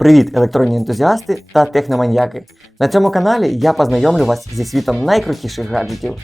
Привіт, електронні ентузіасти та техноманьяки! На цьому каналі я познайомлю вас зі світом найкрутіших гаджетів.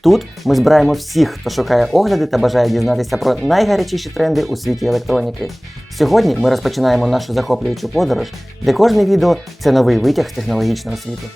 Тут ми збираємо всіх, хто шукає огляди та бажає дізнатися про найгарячіші тренди у світі електроніки. Сьогодні ми розпочинаємо нашу захоплюючу подорож, де кожне відео це новий витяг з технологічного світу.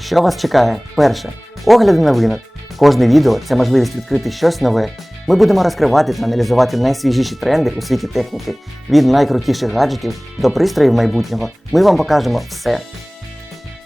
Що вас чекає? Перше огляди новинок. Кожне відео це можливість відкрити щось нове. Ми будемо розкривати та аналізувати найсвіжіші тренди у світі техніки, від найкрутіших гаджетів до пристроїв майбутнього. Ми вам покажемо все.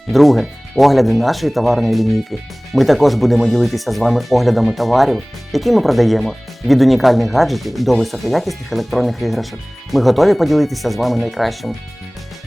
Друге огляди нашої товарної лінійки. Ми також будемо ділитися з вами оглядами товарів, які ми продаємо, від унікальних гаджетів до високоякісних електронних іграшок. Ми готові поділитися з вами найкращим.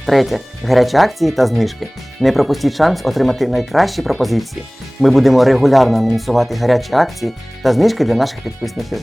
Третє гарячі акції та знижки. Не пропустіть шанс отримати найкращі пропозиції. Ми будемо регулярно анонсувати гарячі акції та знижки для наших підписників.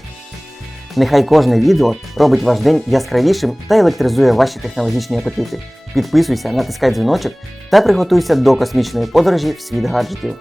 Нехай кожне відео робить ваш день яскравішим та електризує ваші технологічні апетити. Підписуйся, натискай дзвіночок та приготуйся до космічної подорожі в світ гаджетів.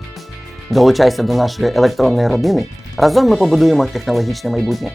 Долучайся до нашої електронної родини. Разом ми побудуємо технологічне майбутнє.